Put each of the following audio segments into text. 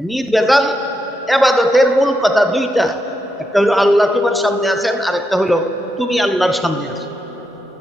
নির্বেজাল এবাদতের মূল কথা দুইটা। একটা হলো আল্লাহ তোমার সামনে আছেন আর একটা হলো তুমি আল্লাহর সামনে আছো।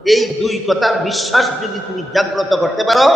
এই দুই কথার বিশ্বাস যদি তুমি জাগ্রত করতে পারো,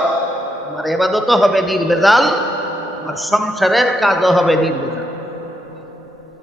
তোমার এবাদতও হবে নির্বেজাল তোমার সংসারের কাজও হবে নির্বেজাল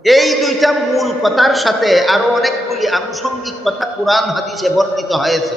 এই দুইটা মূল কথার সাথে আরও অনেকগুলি আনুষঙ্গিক কথা কোরআন, হাদিসে বর্ণিত হয়েছে।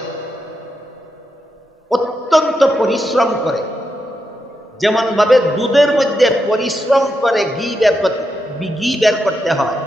অত্যন্ত পরিশ্রম করে। যেমন ভাবে দুধের মধ্যে পরিশ্রম করে ঘি বের করতে ঘি বের করতে হয়।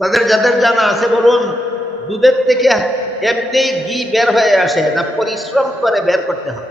তাদের যাদের জানা আছে, বলুন, দুধের থেকে এমনি ঘি বের হয়ে আসে, না পরিশ্রম করে বের করতে হয়।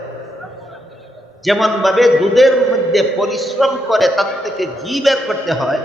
যেমন ভাবে দুধের মধ্যে পরিশ্রম করে তার থেকে ঘি বের করতে হয়,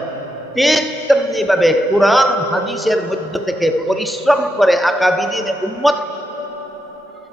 ঠিক তেমনি ভাবে কোরআন, হাদিসের মধ্য থেকে পরিশ্রম করে আকাবিদিনে উম্মত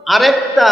আরেকটা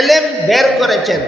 এলেম বের করেছেন।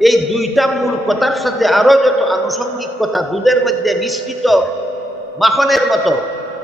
এই দুইটা মূল কথার সাথে আরও যত আনুষঙ্গিক কথা দুধের মধ্যে মিশ্রিত মাখনের মতো,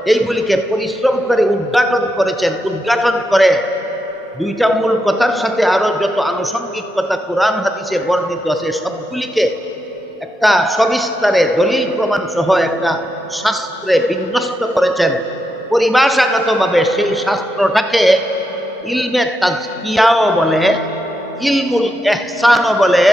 এইগুলিকে পরিশ্রম করে উদ্ঘাটন করেছেন, উদ্ঘাটন করে দুইটা মূল কথার সাথে আরও যত আনুষঙ্গিক কথা কোরআন হাদিসে বর্ণিত আছে, সবগুলিকে একটা সবিস্তারে দলিল প্রমাণ সহ একটা শাস্ত্রে বিন্যস্ত করেছেন। পরিভাষাগতভাবে সেই শাস্ত্রটাকে ইলমে তাজকিয়াও বলে। ইলমুল এহসানও বলে,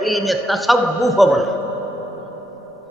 ইলমে তাসাব্বুফও বলে।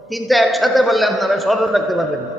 তিনটা একসাথে বললে আপনারা স্মরণ রাখতে পারবেন না।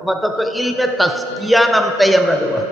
আপাতত ইলমে তাজকিয়া নামটাই আমরা ব্যবহার।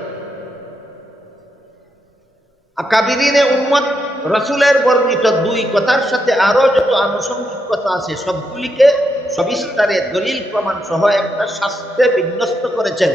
আকাবিরিনে উম্মত, রসুলের বর্ণিত দুই কথার সাথে আরও যত আনুষঙ্গিক কথা আছে, সবগুলিকে সবিস্তারে দলিল প্রমাণ সহ একটা শাস্ত্রে বিন্যস্ত করেছেন।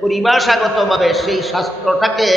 পরিভাষাগতভাবে সেই শাস্ত্রটাকে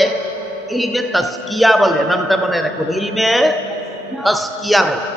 ইলমে তাস্কিয়া বলে, নামটা মনে রাখুন ইলমে তাস্কিয়া বলে।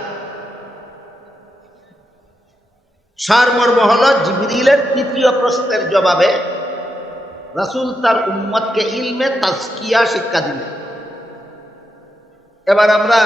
সারমর্ম হল জিবরিলের তৃতীয় প্রশ্নের জবাবে রাসূল তার উম্মতকে ইলমে তাস্কিয়া শিক্ষা দিলেন। এবার আমরা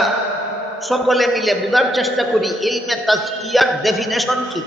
সকলে মিলে বোঝার চেষ্টা করি, ইলমে তাস্কিয়ার ডেফিনেশন কি?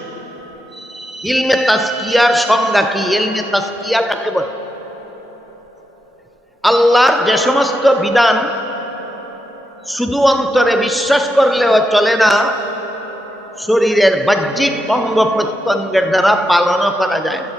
ইলমে তাস্কিয়ার সংজ্ঞা কি? ইলমে তাস্কিয়া কাকে বলে। আল্লাহর যে সমস্ত বিধান শুধু অন্তরে বিশ্বাস করলেও চলে না, শরীরের বাহ্যিক অঙ্গ প্রত্যঙ্গের দ্বারা পালনও করা যায় না।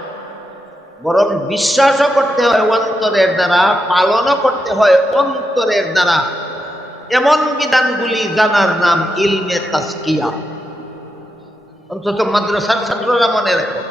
বরং বিশ্বাসও করতে হয় অন্তরের দ্বারা, পালনও করতে হয় অন্তরের দ্বারা। এমন বিধানগুলি জানার নাম ইলমে তাস্কিয়া অন্তত মাদ্রাসার ছাত্ররা মনে রাখো।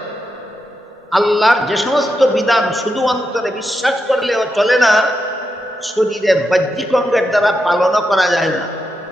আল্লাহর যে সমস্ত বিধান শুধু অন্তরে বিশ্বাস করলেও চলে না শরীরের বাহ্যিক অঙ্গের দ্বারা পালনও করা যায় না।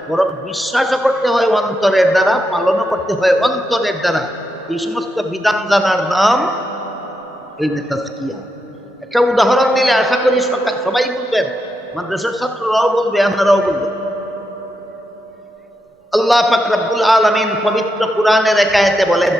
বরং বিশ্বাসও করতে হয় অন্তরের দ্বারা, পালনও করতে হয় অন্তরের দ্বারা। এই সমস্ত বিধান জানার নাম ইলমে তাস্কিয়া একটা উদাহরণ দিলে আশা করি সবাই বুঝবেন মাদ্রাসার ছাত্ররাও বলবে আপনারাও বলবেন আল্লাহ পাক রব্বুল আলামিন পবিত্র কোরআনের একায়েতে বলেন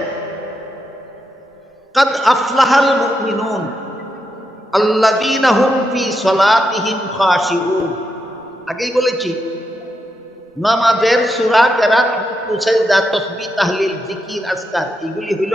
কাদ আফলাহাল মুমিনুন। আল্লাযীনা হুম ফি সলাতিহিম খাশিউন। আগেই বলেছি নামাজের সুরা কেরাত মুসাইদা তাসবিহ তাহলিল, জিকির, আজকার এগুলি হইল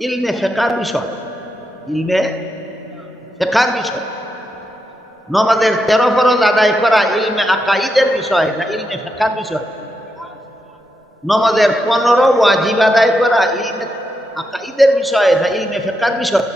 ইলমে ফেকার বিষয়। ইলমে ফেকার বিষয়। নমাদের তেরো ফরজ আদায় করা ইলমে আকাইদের বিষয় না ইলমে ফেকার বিষয়? নমাদের পনেরো ওয়াজিব আদায় করা ইলমে আকাইদের বিষয় না ইলমে ফেকার বিষয়,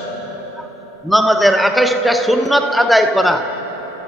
নামাজের আঠাশটা সুন্নত আদায় করা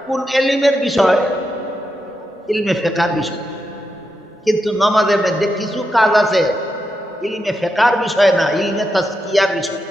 কোন এলিমের বিষয়? ইলমে ফেকার বিষয়। কিন্তু নমাজের মধ্যে কিছু কাজ আছে, ইলমে ফেকার বিষয় না, ইলমে তাস্কিয়ার বিষয়।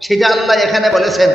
সেটা আল্লাহ এখানে বলেছেন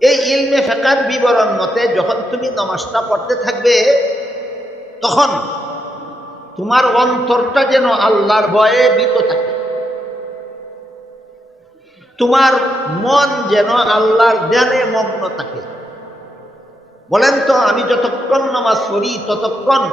এই ইলমে ফিকার বিবরণ মতে যখন তুমি নমাজটা পড়তে থাকবে, তখন তোমার অন্তরটা যেন আল্লাহর ভয়ে বিত থাকে। তোমার মন যেন আল্লাহর ধ্যানে মগ্ন থাকে। বলেন তো, আমি যতক্ষণ নামাজ পড়ি, ততক্ষণ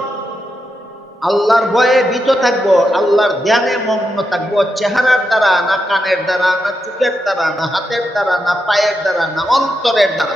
আল্লাহর ভয়ে ভীত থাকব, আল্লাহর ধ্যানে মগ্ন থাকব, চেহারার দ্বারা, না কানের দ্বারা, না চোখের দ্বারা, না হাতের দ্বারা, না পায়ের দ্বারা, না অন্তরের দ্বারা।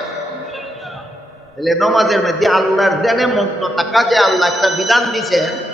তাহলে নমাজের মধ্যে আল্লাহর ধ্যানে মগ্ন থাকা যে আল্লাহ একটা বিধান দিছেন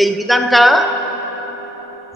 এই বিধানটা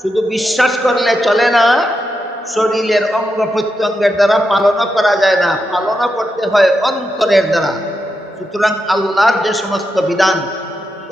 শুধু বিশ্বাস করলে চলে না, শরীরের অঙ্গ প্রত্যঙ্গের দ্বারা পালনও করা যায় না, পালনও করতে হয় অন্তরের দ্বারা। সুতরাং আল্লাহর যে সমস্ত বিধান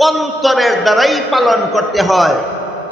অন্তরের দ্বারাই পালন করতে হয়,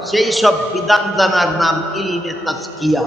সেই সব বিধান জানার নাম ইলমে তাস্কিয়া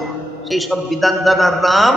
সেই সব বিধান জানার নাম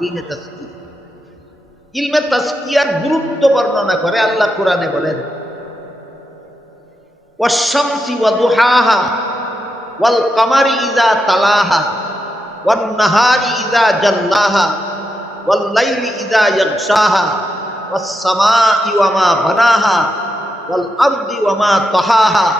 ইলমে তাস্কিয়া ইলমে তাস্কিয়ার গুরুত্ব বর্ণনা করে আল্লাহ কোরআনে বলেন والشمس وضحاها والقمر إذا تلاها والنهار إذا جلاها والليل إذا يغشاها والسماء وما بناها والأرض وما طحاها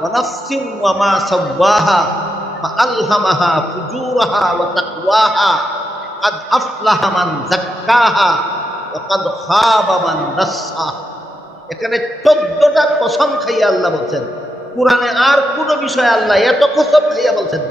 ونفس وما سواها فألهمها فجورها وتقواها قد أفلح من زكاها وقد خاب من نساها. এখানে চোদ্দটা কসম খাইয়া আল্লাহ বলছেন। কোরআনে আর কোন বিষয় আল্লাহ, এত কসম খাইয়া বলছেন।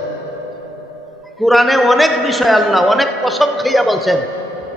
কোরআনে অনেক বিষয় আল্লাহ, অনেক কসম খাইয়া বলছেন।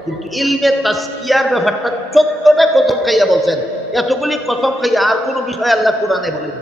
কিন্তু ইলমে তাস্কিয়ার ব্যাপারটা চোদ্দটা কসম খাইয়া বলছেন। এতগুলি কসম খাইয়া আর কোনো বিষয় আল্লাহ কোরআনে বলেন।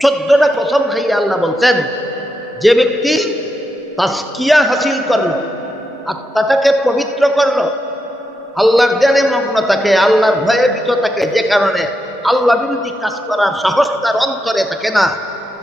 চোদ্দটা কসম খাইয়া আল্লাহ বলছেন, যে ব্যক্তি তাস্কিয়া হাসিল করল, আত্মাটাকে পবিত্র করল আল্লাহর ধ্যানে মগ্ন থাকে, আল্লাহর ভয়ে ভীত থাকে, যে কারণে আল্লাহ বিরোধী কাজ করার সাহস তার অন্তরে থাকে না।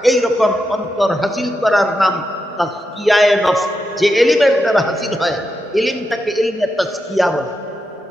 এই রকম অন্তর হাসিল করার নাম তাস্কিয়ায়ে নফস। যে এলিমের দ্বারা হাসিল হয়, এলিমটাকে ইলমে তাস্কিয়া বলে।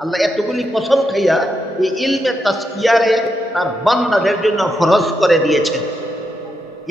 আল্লাহ এতগুলি কসম খাইয়া এই ইলমে তাস্কিয়ারে তার বান্দাদের জন্য ফরজ করে দিয়েছেন।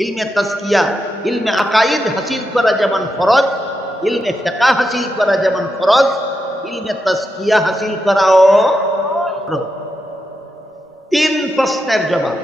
ইলমে তাস্কিয়া ইলমে আকাইদ হাসিল করা যেমন ফরজ, ইলমে ফেকা হাসিল করা যেমন ফরজ ইলমে তাস্কিয়া হাসিল করাও তিন প্রশ্নের জবাব।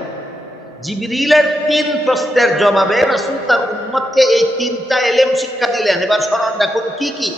জিবরিলের তিন প্রশ্নের জবাবে রাসূল তার উম্মতকে এই তিনটা এলেম শিক্ষা দিলেন। এবার স্মরণ রাখুন, কি কি?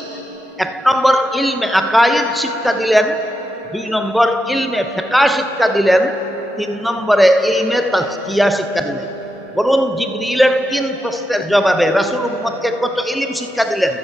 এক নম্বর, ইলমে আকাইদ শিক্ষা দিলেন। দুই নম্বর, ইলমে ফেকা শিক্ষা দিলেন। তিন নম্বরে, ইলমে তাস্কিয়া শিক্ষা দিলেন। বলুন, জিবরিলের তিন প্রশ্নের জবাবে রাসূল উম্মতকে কত ইলিম শিক্ষা দিলেন?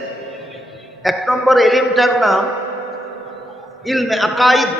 এক নম্বর, এলিমটার নাম ইলমে আকাইদ,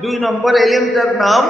দুই নম্বর এলিমটার নাম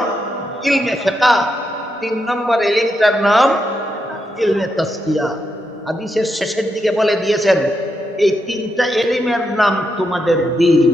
ইলমে ফেকা, তিন নম্বর এলিমটার নাম ইলমে তাস্কিয়া। হাদিসের শেষের দিকে বলে দিয়েছেন, এই তিনটা এলিমের নাম তোমাদের দিন।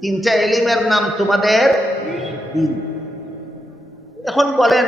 তিনটা এলিমের নাম তোমাদের দিন। এখন বলেন,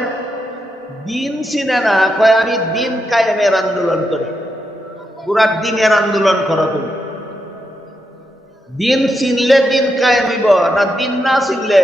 দিন চিনে না, কয় আমি দিন কায়েমের আন্দোলন করি। পুরা দিনের আন্দোলন করো তুমি। দিন চিনলে দিন কায়েম হইব, না দিন না চিনলে?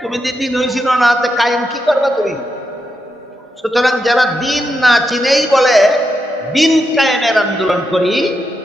তুমি যে দিন হয়েছিল না, তে কায়েম কি করবা তুমি? সুতরাং যারা দিন না চিনেই বলে, দিন কায়েমের আন্দোলন করি,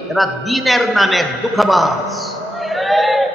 এরা দিনের নামের দুঃখাবাস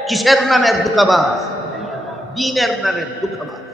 কিসের নামের দুঃখাবাস দিনের নামের দুঃখাবাস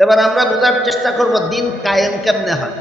এবার আমরা বোঝার চেষ্টা করব, দিন কায়েম কেমনে হয়?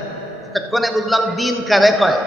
কোনে বুঝলাম দিন কারে কয়?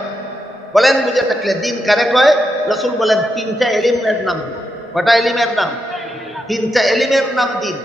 বলেন, বুঝে থাকলে দিন কারে কয়? রসুল বলেন, তিনটা এলিমের নাম কটা এলিমের নাম? তিনটা এলিমের নাম দিন।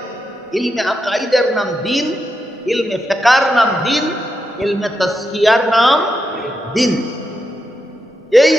ইলমে আকাইদের নাম দিন, ইলমে ফেকার নাম দিন, ইলমে তস্কিয়ার নাম দিন। এই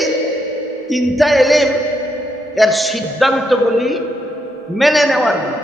তিনটা এলিম এর সিদ্ধান্তগুলি মেনে নেওয়ার নাম,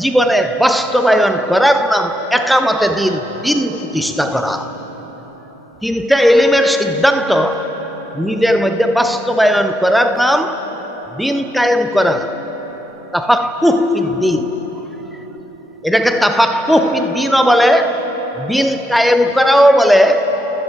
জীবনে বাস্তবায়ন করার নাম, একামতে দিন দিন প্রতিষ্ঠা করা। তিনটা এলিমের সিদ্ধান্ত নিজের মধ্যে বাস্তবায়ন করার নাম দিন কায়েম করা। তাফাক্কুহ দিন এটাকে তাফাক্কুহ দিনও বলে, দিন কায়েম করাও বলে,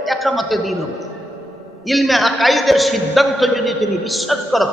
একামতে দিনও বলে। ইলমে আকাইদের সিদ্ধান্ত যদি তুমি বিশ্বাস করো,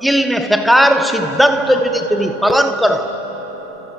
ইলমে ফেকার সিদ্ধান্ত যদি তুমি পালন করো,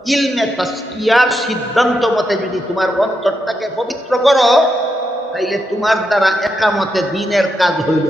ইলমে তাস্কিয়ার সিদ্ধান্ত মতে যদি তোমার অন্তরটাকে পবিত্র করো তাইলে তোমার দ্বারা একামতে দিনের কাজ হইল।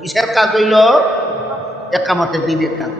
কিসের কাজ হইল? একামতে দিনের কাজ।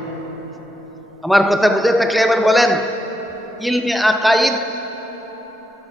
আমার কথা বুঝে থাকলে এবার বলেন, ইলমে আকাইদ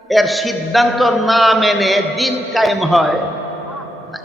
এর সিদ্ধান্ত না মেনে দিন কায়েম হয়?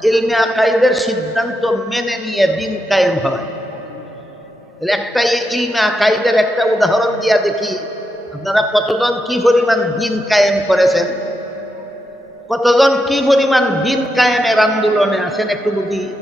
ইলমে আকাইদের সিদ্ধান্ত মেনে নিয়ে দিন কায়েম হয়। একটা ইলমে আকাইদের একটা উদাহরণ দিয়া দেখি, আপনারা কতজন কি পরিমাণ দিন কায়েম করেছেন? কতজন কি পরিমাণ দিন কায়েমের আন্দোলনে আছেন একটু বুঝি?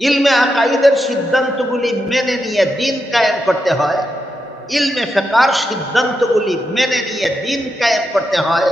ইলমে আকাইদের সিদ্ধান্তগুলি মেনে নিয়ে দিন কায়েম করতে হয়। ইলমে ফেকার সিদ্ধান্তগুলি মেনে নিয়ে দিন কায়েম করতে হয়।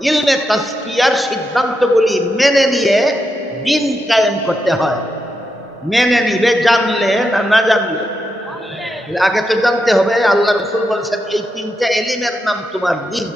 ইলমে তাস্কিয়ার সিদ্ধান্তগুলি মেনে নিয়ে দিন কায়েম করতে হয়। মেনে নিবে, জানলে না না জানলে? আগে তো জানতে হবে, আল্লাহ রসুল বলেছেন, এই তিনটা এলিমের নাম তোমার দিন।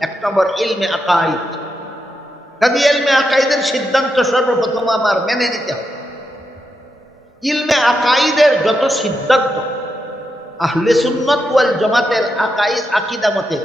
এক নম্বর ইলমে আকাইদ। কাজে ইলমে আকাইদের সিদ্ধান্ত সর্বপ্রথম আমার মেনে নিতে হবে। ইলমে আকাইদের যত সিদ্ধান্ত, আহলে সুন্নত ওয়াল জমাতের আকাইদ, আকিদা মতে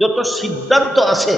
যত সিদ্ধান্ত আছে,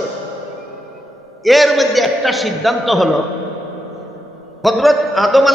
এর মধ্যে একটা সিদ্ধান্ত হলো হজরত আদম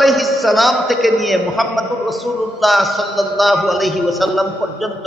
সালাম থেকে নিয়ে মোহাম্মদুর রসুল্লাহ সাল্লাহ আলহি ওসাল্লাম পর্যন্ত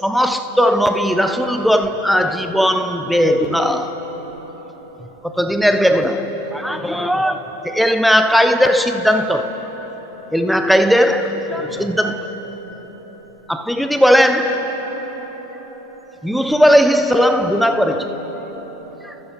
সমস্ত নবী রাসুলগণ আজীবন বেগুনা কতদিনের বেগুনা? এলমে আকাইদের সিদ্ধান্ত। এলমে আকাইদের সিদ্ধান্ত। আপনি যদি বলেন, ইউসুফ আলহিসাল্লাম গুণা করেছিল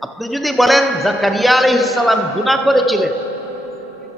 আপনি যদি বলেন, জাকারিয়া আলহিসাল্লাম গুণা করেছিলেন।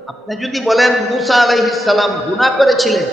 আপনি যদি বলেন, মুসা আলহিসাল্লাম গুণা করেছিলেন।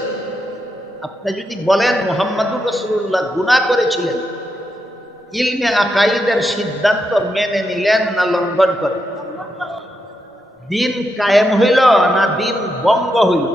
আপনি যদি বলেন, মোহাম্মদুর রসুল্লাহ গুণা করেছিলেন। ইলমে আকাইদের সিদ্ধান্ত মেনে নিলেন না লঙ্ঘন করে? দিন কায়েম হইল না দিন বঙ্গ হইল?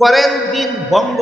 করেন দিন বঙ্গ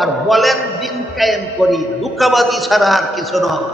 আর বলেন দিন কায়েম করি দুঃখাবাদী ছাড়া আর কিছু নয়।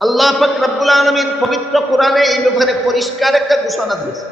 আল্লাহ রব্বুল আলমিন পবিত্র কোরআনে এই ব্যাপারে পরিষ্কার একটা ঘোষণা দিয়েছে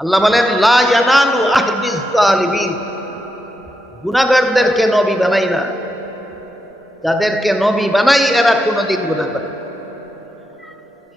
আল্লাহ বলেন, লা ইয়ানালু আহদিস জালিমিন গুনাহগারদেরকে নবী বানাই না। যাদেরকে নবী বানাই এরা কোনোদিন গুনাহ করে।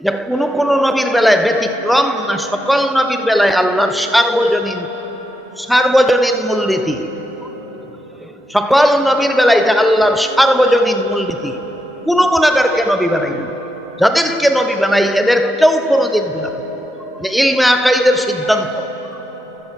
যে কোনো কোনো নবীর বেলায় ব্যতিক্রম না সকল নবীর বেলায় আল্লাহর সার্বজনীন সার্বজনীন মূলনীতি। সকল নবীর বেলায় এটা আল্লাহর সার্বজনীন মূলনীতি। কোনো গুণাগারকে নবী বানাই না। যাদেরকে নবী বানাই এদের কেউ কোনোদিন গুণা করে যে ইলমে আকাইদের সিদ্ধান্ত।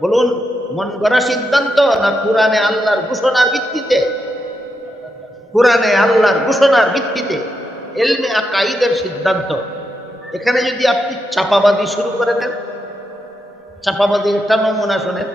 বলুন মন গড়া সিদ্ধান্ত না কোরআনে আল্লাহর ঘোষণার ভিত্তিতে? কোরআনে আল্লাহর ঘোষণার ভিত্তিতে এলমে আকাইদের সিদ্ধান্ত। এখানে যদি আপনি চাপাবাদি শুরু করে দেন চাপাবাদির একটা নমুনা শোনেন।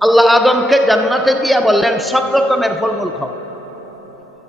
আল্লাহ আদমকে জান্নাতে দিয়া বললেন, সব রকমের ফলমূল খাও।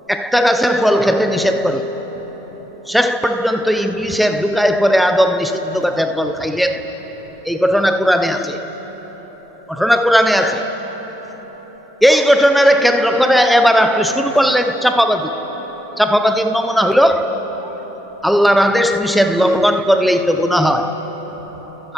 একটা গাছের ফল খেতে নিষেধ করি। শেষ পর্যন্ত ইংলিশের দুকায় পরে আদম নিষিদ্ধ গাছের ফল খাইলেন। এই ঘটনা কোরআনে আছে। ঘটনা কোরআনে আছে। এই ঘটনারে কেন্দ্র করে এবার আপনি শুরু করলেন চাপাবাদি চাপাবাদির নমুনা হইল আল্লাহর আদেশ নিষেধ লঙ্ঘন করলেই তো গুণা হয়।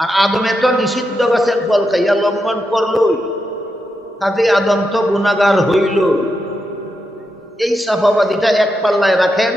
আর আদমে তো নিষিদ্ধ গাছের ফল খাইয়া লঙ্ঘন করলই। কাজে আদম তো গুণাগার হইল এই সাফাবাদিটা এক পাল্লায় রাখেন,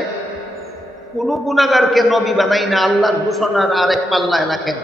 কোনো গুণাগারকে নবী বানাই না, আল্লাহর ঘোষণার আর এক পাল্লায় রাখেন।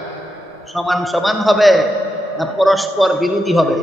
সমান সমান হবে। না পরস্পর বিরোধী হবে।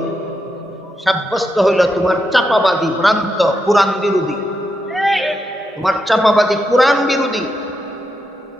সাব্যস্ত হইল তোমার চাপাবাদী ভ্রান্ত কোরআন বিরোধী। তোমার চাপাবাদী কোরআন বিরোধী।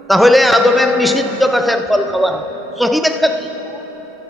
তাহলে আদমের নিষিদ্ধ গাছের ফল খাওয়ার সহি ব্যাখ্যা কি?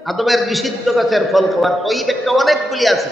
আদমের নিষিদ্ধ গাছের ফল খাওয়ার সহি ব্যাখ্যা অনেকগুলি আছে।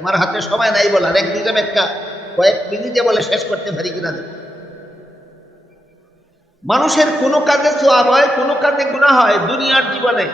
আমার হাতে সময় নাই বলার এক দুইটা ব্যাখ্যা কয়েক মিনিটে বলে শেষ করতে পারি কিনা দেখো মানুষের কোনো কাজে সোয়াব হয় কোনো কাজে গুণা হয় দুনিয়ার জীবনে।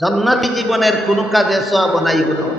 জান্নাতি জীবনের কোনো কাজে সোয়াব নাই গুণাও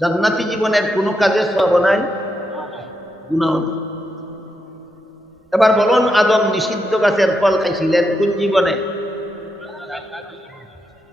জান্নাতি জীবনের কোনো কাজে সোয়াব নাই গুণাও এবার বলুন, আদম নিষিদ্ধ গাছের ফল খাইছিলেন কোন জীবনে?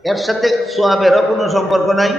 এর সাথে সোয়াবেরও কোনো সম্পর্ক নাই।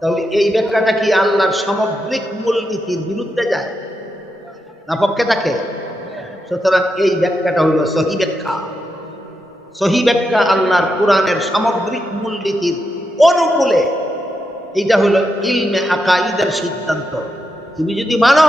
তাহলে এই ব্যাখ্যাটা কি আল্লাহর সামগ্রিক মূলনীতির বিরুদ্ধে যায়? না পক্ষে থাকে? সুতরাং এই ব্যাখ্যাটা হইল সহি ব্যাখ্যা। সহি ব্যাখ্যা আল্লাহর কোরআনের সামগ্রিক মূলনীতির অনুকূলে, এইটা হইল ইলমে আকাইদের সিদ্ধান্ত। তুমি যদি মানো,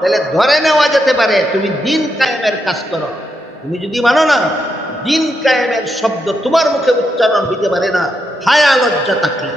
তাহলে ধরে নেওয়া যেতে পারে, তুমি দিন কায়েমের কাজ করো। তুমি যদি মানো না, দিন কায়েমের শব্দ তোমার মুখে উচ্চারণ হইতে পারে না, হায়া লজ্জা থাকলে।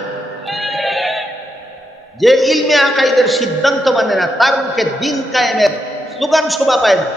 যে ইলমে আকাইদের সিদ্ধান্ত মানে না, তার মুখে দিন কায়েমের স্লোগান শোভা পায় না।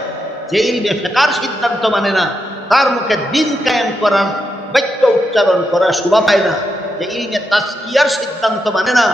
যে ইলমে ফেকার সিদ্ধান্ত মানে না তার মুখে দিন কায়েম করার, বাক্য উচ্চারণ করা শোভা পায় না, যে ইলমে তাস্কিয়ার সিদ্ধান্ত মানে না,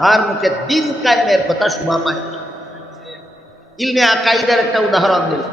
তার মুখে দিন কায়েমের কথা শোভা পায় না। ইলমে আকাইদের একটা উদাহরণ দিলাম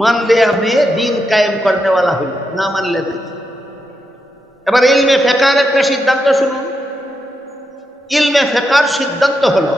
মানলে আপনি দিন কায়েম করনেওয়ালা হইল না মানলে এবার ইলমে ফেকার একটা সিদ্ধান্ত শুনুন। ইলমে ফেকার সিদ্ধান্ত হলো,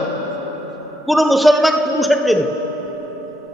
কোনো মুসলমান পুরুষের জন্য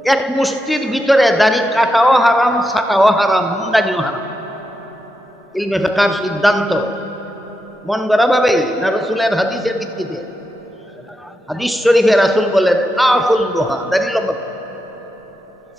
এক মুষ্টির ভিতরে দাড়ি কাটাও হারাম, ছাটাও হারাম, মুন্ডানিও হারাম। ইলমে ফেকার সিদ্ধান্ত। মন গড়া ভাবেই না রসুলের হাদিসের ভিত্তিতে? হাদিস শরীফে রাসুল বলেন, আফুল দোহা দাড়ি লম্বা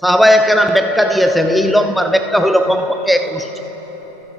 সাহাবায় কেরাম ব্যাখ্যা দিয়েছেন, এই লম্বার ব্যাখ্যা হইল কমপক্ষে এক মুষ্টি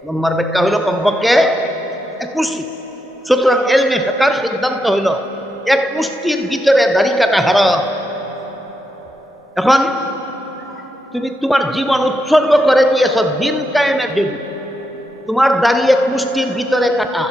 লম্বার ব্যাখ্যা হইল কমপক্ষে এক মুষ্টি সুতরাং এলমে ফেকার সিদ্ধান্ত হইল, এক মুষ্টির ভিতরে দাড়ি কাটা হারাম। এখন তুমি তোমার জীবন উৎসর্গ করে দিয়েছ দিন কায়েমের জন্য। তোমার দাঁড়িয়ে এক মুষ্টির ভিতরে কাটা।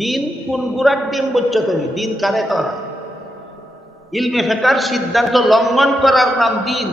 দিন কোন গুড়ার ডিম বলছো তুমি? দিন কারে করা। ইলমে ফেকার সিদ্ধান্ত লঙ্ঘন করার নাম দিন,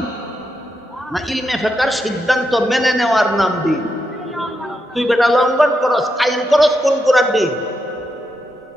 না ইলমে ফেকার সিদ্ধান্ত মেনে নেওয়ার নাম দিন। তুই বেটা লঙ্ঘন করস, কায়েম করস কোন গুড়ার দিন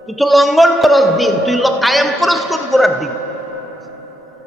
তুই তো লঙ্ঘন করস দিন, তুই কায়েম করস কোন গুড়ার দিন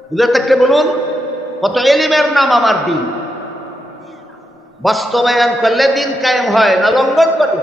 বুঝে থাকতে বলুন, কত এলিমের নাম আমার দিন। বাস্তবায়ন করলে দিন কায়েম হয় না, লঙ্ঘন করলে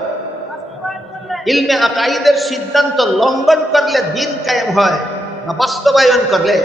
ইলমে আকাইদের সিদ্ধান্ত লঙ্ঘন করলে দিন কায়েম হয় না, বাস্তবায়ন করলে।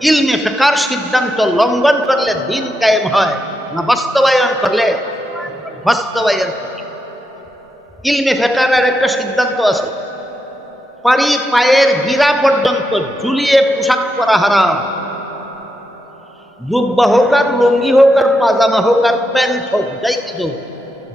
ইলমে ফেকার সিদ্ধান্ত লঙ্ঘন করলে দিন কায়েম হয় না, বাস্তবায়ন করলে। বাস্তবায়ন। ইলমে ফেকারের একটা সিদ্ধান্ত আছে। পারি পায়ের গিরা পর্যন্ত ঝুলিয়ে পোশাক পরা হারাম। জুব্বা হোক আর লুঙ্গি হোক আর পাজামা হোক আর প্যান্ট হোক, যাই কিছু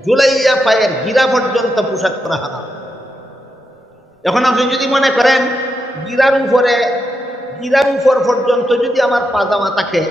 জুলাইয়া পায়ের গিরা পর্যন্ত পোশাক পরা হারাম। এখন আপনি যদি মনে করেন গিরার উপরে গিরার উপর পর্যন্ত যদি আমার পাজামা থাকে,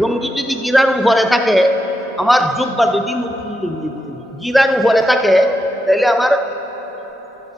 লুঙ্গি যদি গিরার উপরে থাকে, আমার জুব্বা যদি গিরার উপরে থাকে তাহলে আমার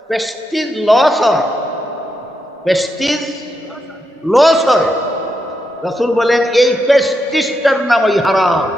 প্রেস্টিজ লস হয়। প্রেস্টিজ? লস হয় রসুল বলেন, এই প্রেস্টিজটার নাম ওই হারাম।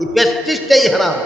এই প্রেস্টিজটাই হারাম।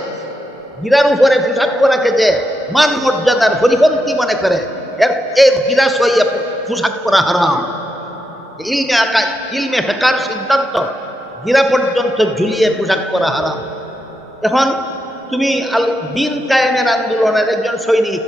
গিরার উপরে পোশাক পরাকে যে মান মর্যাদার পরিপন্থী মনে করে, এর এর গিরা সইয়া পোশাক পরা হারাম। ইলমে আকা, ইলমে ফেকার সিদ্ধান্ত গিরা পর্যন্ত ঝুলিয়ে পোশাক পরা হারাম। এখন তুমি আল, দিন কায়েমের আন্দোলনের একজন সৈনিক,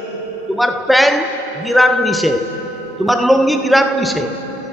তোমার প্যান্ট গিরার নিচে। তোমার লুঙ্গি গিরার নিচে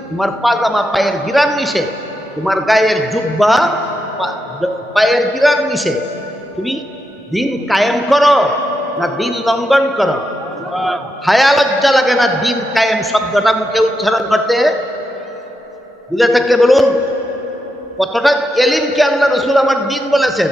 তোমার পাজামা পায়ের গিরার নিচে তোমার গায়ের জুব্বা পায়ের গিরার নিচে তুমি দিন কায়েম করো না দিন লঙ্ঘন করো। হায়া লজ্জা লাগে না দিন কায়েম শব্দটা মুখে উচ্চারণ করতে। বুঝে থাকতে বলুন, কতটা এলিমকে আল্লাহ রসুল আমার দিন বলেছেন?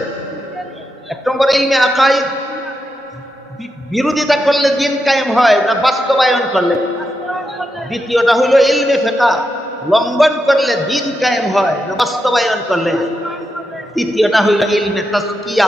এক নম্বর ইলমে আকাই বিরোধিতা করলে দিন কায়েম হয় না বাস্তবায়ন করলে? দ্বিতীয়টা হইল ইলমে ফেকা লঙ্ঘন করলে দিন কায়েম হয়, বাস্তবায়ন করলে। তৃতীয়টা হইল ইলমে তাস্কিয়া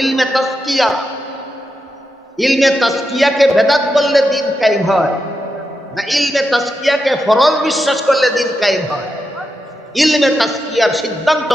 ইলমে তাস্কিয়া। ইলমে তাস্কিয়াকে বেদাত বললে দিন কায়েম হয়, না ইলমে তাস্কিয়াকে ফরজ বিশ্বাস করলে দিন কায়েম হয়? ইলমে তাস্কিয়ার সিদ্ধান্ত,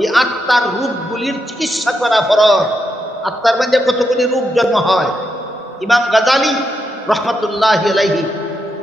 এই আত্মার রূপগুলির চিকিৎসা করা ফরজ। আত্মার মধ্যে কতগুলি রূপ জন্ম হয়? ইমাম গাজালি রহমতুল্লাহ আলাইহি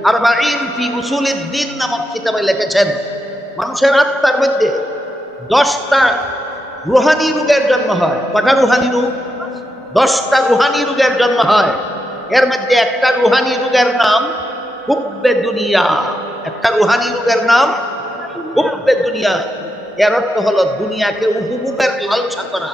আর বাঈন ফি উসুলিদ দিন নামক কিতাবে লিখেছেন, মানুষের আত্মার মধ্যে দশটা রুহানি রোগের জন্ম হয়। কটা রুহানি রোগ? দশটা রুহানি রোগের জন্ম হয়। এর মধ্যে একটা রুহানি রোগের নাম হুব্বে দুনিয়া। একটা রুহানি রোগের নাম হুব্বে দুনিয়া। এর অর্থ হলো দুনিয়াকে উপভোগের লালসা করা।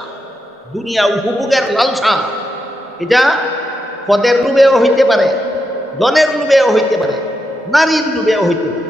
দুনিয়া উপভোগের লালসা। এটা পদের রূপেও হইতে পারে। ধনের রূপেও হইতে পারে, নারীর রূপেও হইতে পারে।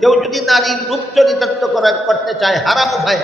কেউ যদি নারীর রূপ চরিতার্থ করা করতে চায়, হারাম উপায়ে।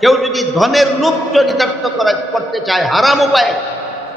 কেউ যদি ধনের রূপ চরিতার্থ করা করতে চায়, হারাম উপায়।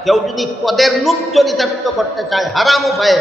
কেউ যদি পদের রূপ চরিতার্থ করতে চায়, হারাম উপায়ে।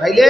তাইলে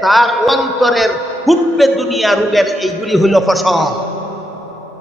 তার অন্তরের হুব্বে দুনিয়া রূপের এইগুলি হইল ফসল।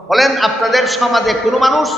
বলেন, আপনাদের সমাজে কোনো মানুষ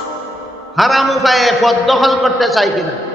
হারাম উপায়ে পদ দখল করতে চায় কিনা?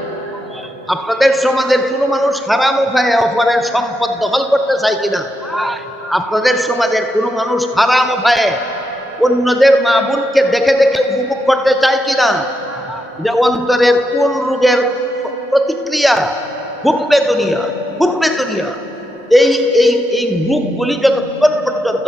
আপনাদের সমাজের কোনো মানুষ হারাম উপায়ে অপরের সম্পদ দখল করতে চায় কিনা? আপনাদের সমাজের কোনো মানুষ হারাম উপায়ে অন্যদের মা বোনকে দেখে দেখে উপভোগ করতে চায় কিনা? যে অন্তরের কোন রোগের প্রতিক্রিয়া? হুব্বে দুনিয়া হুব্বে দুনিয়া এই এই এই রূপগুলি যতক্ষণ পর্যন্ত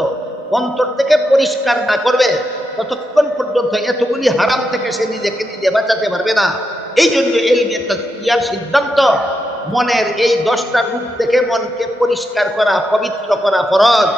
অন্তর থেকে পরিষ্কার না করবে, ততক্ষণ পর্যন্ত এতগুলি হারাম থেকে সে নিজেকে নিজে বাঁচাতে পারবে না। এই জন্য এই ইয়ার সিদ্ধান্ত, মনের এই দশটা রূপ থেকে মনকে পরিষ্কার করা, পবিত্র করা ফরজ।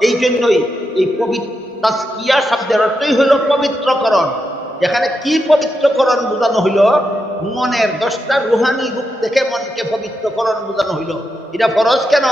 এই জন্যই এই পবিত্র তাস্কিয়া শব্দের অর্থই হইল পবিত্রকরণ। যেখানে কি পবিত্রকরণ বোঝানো হইল? মনের দশটা রুহানি রূপ থেকে মনকে পবিত্রকরণ বোঝানো হইল। এটা ফরজ কেন?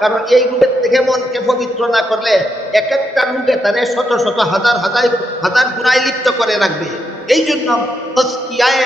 কারণ এই রূপের থেকে মনকে পবিত্র না করলে এক একটা রূপে তারে শত শত হাজার হাজার হাজার গুণায় লিপ্ত করে রাখবে। এই জন্য তস্কিয়ায়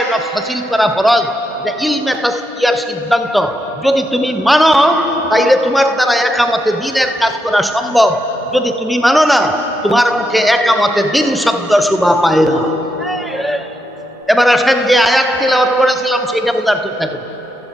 করা ফরজ যে ইলমে তস্কিয়ার সিদ্ধান্ত। যদি তুমি মানো, তাইলে তোমার দ্বারা একামতে দিনের কাজ করা সম্ভব। যদি তুমি মানো না, তোমার মুখে একামতে দিন শব্দ শুভা পায় না। এবার আসেন যে আয়াত তিলাওয়াত করেছিলাম, সেইটা বোঝার চেষ্টা করুন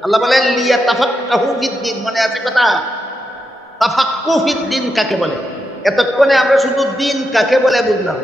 আল্লাহ বলেন লিয়া তাফাক্কাহু ফিদ্দিন। মনে আছে কথা? তাফাক্কু ফিদ্দিন কাকে বলে? এতক্ষণে আমরা শুধু দিন কাকে বলে বুঝলাম।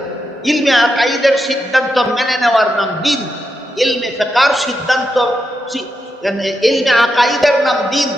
ইলমে আকাইদের সিদ্ধান্ত মেনে নেওয়ার নাম দিন। ইলমে ফেকার সিদ্ধান্ত মানে ইলমে আকাইদের নাম দিন,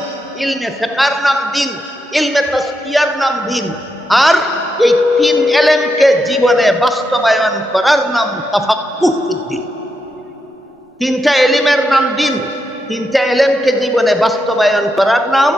ইলমে ফেকার নাম দিন, ইলমে তস্কিয়ার নাম দিন। আর এই তিন এলেমকে জীবনে বাস্তবায়ন করার নাম তাফাক্কু ফিদ্দিন। তিনটা এলিমের নাম দিন, তিনটা এলেমকে জীবনে বাস্তবায়ন করার নাম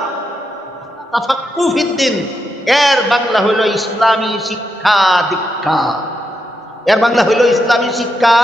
তাফাক্কুফিদ্দিন এর বাংলা হইল ইসলামী শিক্ষা দীক্ষা। এর বাংলা হইল ইসলামী শিক্ষা।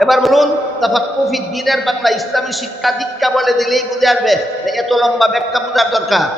এবার বলুন তাফাক্কুফিদ্দিনের বাংলা ইসলামী শিক্ষা দীক্ষা বলে দিলেই বুঝে আসবে এত লম্বা ব্যাখ্যা বোঝার দরকার।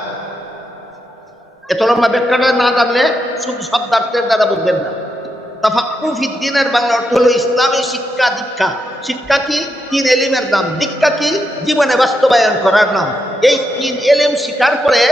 এত লম্বা ব্যাখ্যাটা না জানলে শুধু শব্দার্থের দ্বারা বুঝবেন না। তাফাক্কুফিদ্দিনের বাংলা অর্থ হলো ইসলামী শিক্ষা দীক্ষা। শিক্ষা কি? তিন এলিমের নাম। দীক্ষা কি? জীবনে বাস্তবায়ন করার নাম। এই তিন এলিম শিকার করে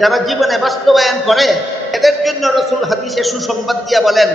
যারা জীবনে বাস্তবায়ন করে এদের জন্য রসুল হাদিসে সুসংবাদ দিয়া বলেন।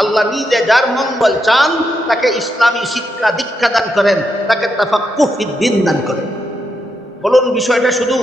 আল্লাহ নিজে যার মঙ্গল চান, তাকে ইসলামী শিক্ষা দীক্ষা দান করেন, তাকে তাফাক্কুফিদ্দিন দান করেন। বলুন বিষয়টা শুধু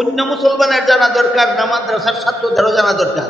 অন্য মুসলমানের জানা দরকার না মাদ্রাসার ছাত্রদেরও জানা দরকার।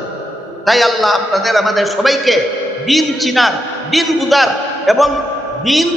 তাই আল্লাহ আপনাদের, আমাদের সবাইকে দিন চিনার, দিন বুঝার এবং দিন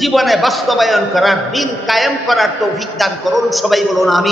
জীবনে বাস্তবায়ন করার, দিন কায়েম করার তৌফিক দান করুন। সবাই বলুন আমি